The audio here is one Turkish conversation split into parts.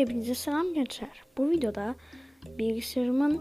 Hepinize selam gençler. Bu videoda bilgisayarımın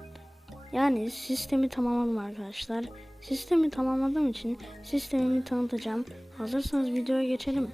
yani sistemi tamamladım arkadaşlar. Sistemi tamamladığım için sistemimi tanıtacağım. Hazırsanız videoya geçelim.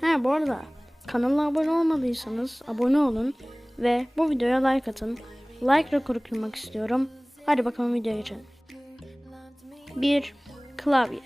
Ha bu arada kanala abone olmadıysanız abone olun ve bu videoya like atın. Like rekoru kırmak istiyorum. Hadi bakalım videoya geçelim. 1. Klavye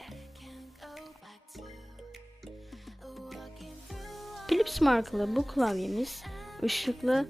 Philips markalı bu klavyemiz ışıklı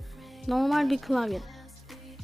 normal bir klavye.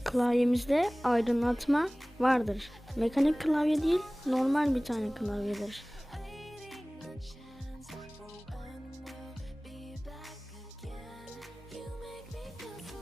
Klavyemizde aydınlatma vardır. Mekanik klavye değil, normal bir tane klavyedir.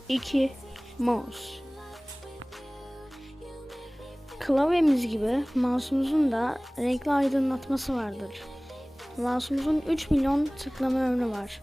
İki mouse. Klavyemiz gibi mouse'umuzun da renkli aydınlatması vardır. Mouse'umuzun 3 milyon tıklama ömrü var.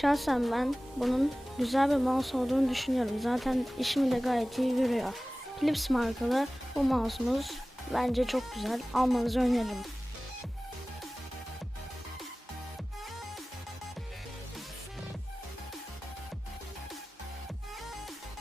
Şahsen ben bunun güzel bir mouse olduğunu düşünüyorum. Zaten işimi de gayet iyi görüyor. Philips markalı bu mouse'umuz bence çok güzel. Almanızı öneririm.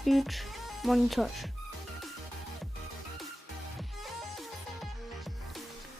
Üç monitör.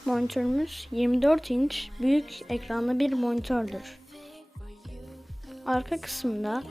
Monitörümüz 24 inç büyük ekranlı bir monitördür. Arka kısımda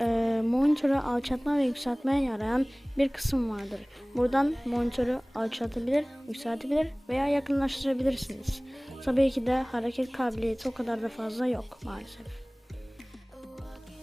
e, monitörü alçaltma ve yükseltmeye yarayan bir kısım vardır. Buradan monitörü alçaltabilir, yükseltebilir veya yakınlaştırabilirsiniz. Tabii ki de hareket kabiliyeti o kadar da fazla yok maalesef.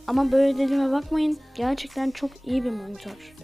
Ama böyle dediğime bakmayın. Gerçekten çok iyi bir monitör.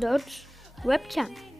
Dört Webcam.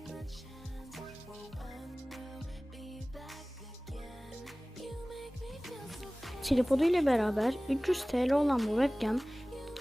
Tripodu ile beraber 300 TL olan bu webcam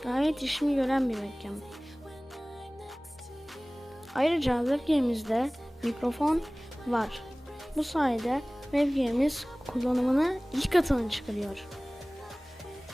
gayet işimi gören bir webcam. Ayrıca webcam'imizde mikrofon var. Bu sayede webcam'imiz kullanımını iki katına çıkarıyor.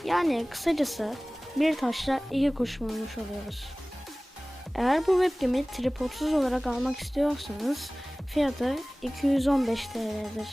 Yani kısacası bir taşla iki kuş vurmuş oluyoruz. Eğer bu webcam'i tripodsuz olarak almak istiyorsanız fiyatı 215 TL'dir.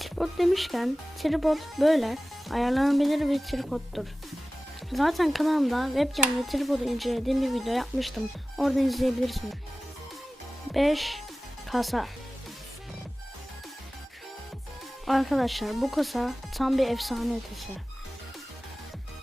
Tripod demişken tripod böyle ayarlanabilir bir tripoddur. Zaten kanalımda webcam ve tripodu incelediğim bir video yapmıştım. Oradan izleyebilirsiniz. 5 kasa. Arkadaşlar bu kasa tam bir efsane ötesi.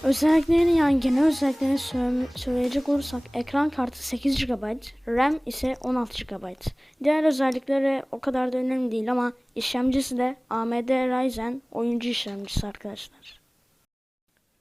Özelliklerini yani genel özelliklerini söyle- söyleyecek olursak ekran kartı 8 GB, RAM ise 16 GB. Diğer özellikleri o kadar da önemli değil ama işlemcisi de AMD Ryzen oyuncu işlemcisi arkadaşlar.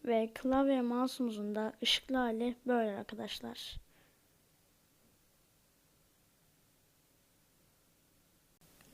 Ve klavye mouse'umuzun da ışıklı hali böyle arkadaşlar.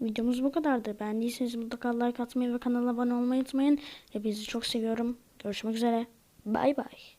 Videomuz bu kadardı. Beğendiyseniz mutlaka like atmayı ve kanala abone olmayı unutmayın. Hepinizi çok seviyorum. Görüşmek üzere. Bye bye.